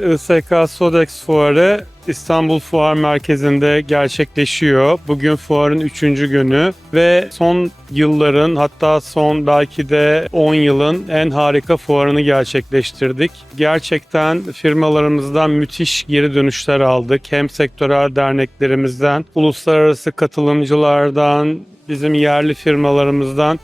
ISK Sodex Fuarı İstanbul Fuar Merkezi'nde gerçekleşiyor. Bugün fuarın 3. günü ve son yılların hatta son belki de 10 yılın en harika fuarını gerçekleştirdik. Gerçekten firmalarımızdan müthiş geri dönüşler aldık. Hem sektörel derneklerimizden, uluslararası katılımcılardan, bizim yerli firmalarımızdan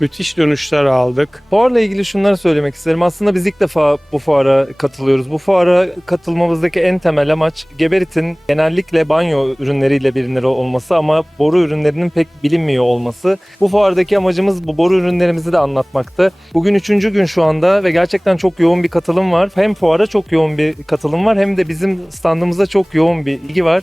müthiş dönüşler aldık. Fuarla ilgili şunları söylemek isterim. Aslında biz ilk defa bu fuara katılıyoruz. Bu fuara katılmamızdaki en temel amaç Geberit'in genellikle banyo ürünleriyle bilinir olması ama boru ürünlerinin pek bilinmiyor olması. Bu fuardaki amacımız bu boru ürünlerimizi de anlatmaktı. Bugün üçüncü gün şu anda ve gerçekten çok yoğun bir katılım var. Hem fuara çok yoğun bir katılım var hem de bizim standımıza çok yoğun bir ilgi var.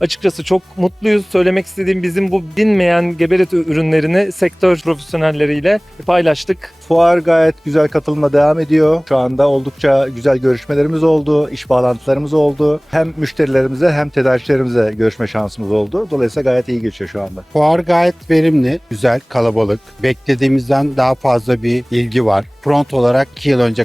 Açıkçası çok mutluyuz. Söylemek istediğim bizim bu bilinmeyen Geberit ürünlerini sektör profesyonelleriyle paylaştık. Fuar gayet güzel katılımla devam ediyor. Şu anda oldukça güzel görüşmelerimiz oldu, iş bağlantılarımız oldu. Hem müşterilerimize hem tedarikçilerimize görüşme şansımız oldu. Dolayısıyla gayet iyi geçiyor şu anda. Fuar gayet verimli, güzel, kalabalık. Beklediğimizden daha fazla bir ilgi var. Front olarak 2 yıl önce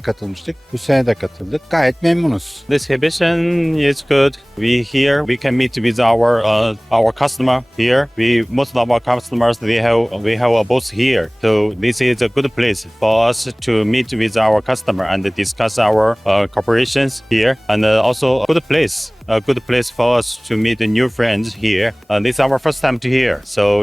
katılmıştık. Bu sene de katıldık. Gayet memnunuz. The exhibition is good. We here we can meet with our uh, our customer here. We most of our customers they have we have a booth here. So this is a good place for us to meet with our customer and discuss our uh, corporations here, and uh, also a good place. A good place for us to meet new friends here. And this is our first time to here, so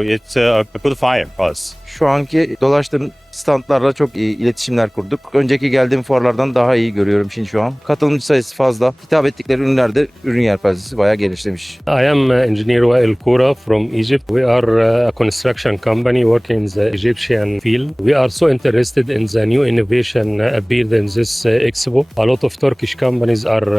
it's uh, a good fire for us. Şu anki dolaştığım standlarla çok iyi iletişimler kurduk. Önceki geldiğim fuarlardan daha iyi görüyorum şimdi şu an. Katılımcı sayısı fazla. Hitap ettikleri ürünlerde ürün yelpazesi bayağı genişlemiş. I am uh, engineer Wael Koura from Egypt. We are uh, a construction company working in the Egyptian field. We are so interested in the new innovation uh, appeared in this uh, expo. A lot of Turkish companies are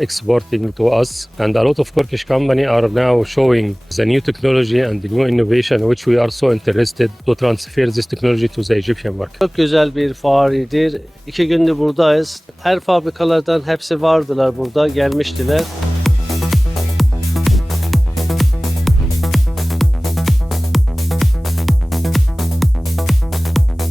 exporting to us and a lot of Turkish companies are now showing the new technology and the new innovation which we are so interested to transfer this technology to the Egyptian market. Çok güzel bir fuarıydı. İki gündür buradayız. Her fabrikalardan hepsi vardılar burada, gelmiştiler.